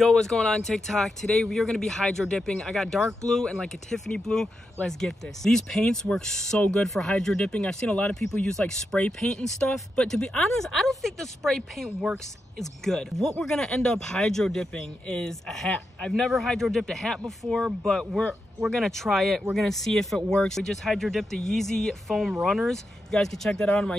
Yo, what's going on TikTok? Today we are gonna be hydro dipping. I got dark blue and like a Tiffany blue. Let's get this. These paints work so good for hydro dipping. I've seen a lot of people use like spray paint and stuff, but to be honest, I don't think the spray paint works as good. What we're gonna end up hydro dipping is a hat. I've never hydro dipped a hat before, but we're we're gonna try it. We're gonna see if it works. We just hydro dipped the Yeezy foam runners. You guys can check that out on my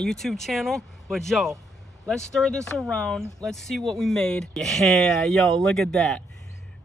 YouTube channel. But yo, Let's stir this around. Let's see what we made. Yeah, yo, look at that.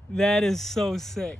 That is so sick.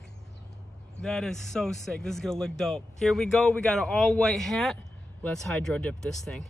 That is so sick. This is gonna look dope. Here we go. We got an all white hat. Let's hydro dip this thing.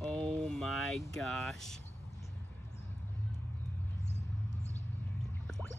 Oh my gosh.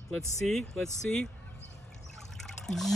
Let's see. Let's see.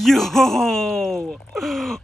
Yo!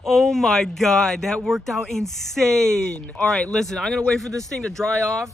Oh my god, that worked out insane. All right, listen, I'm gonna wait for this thing to dry off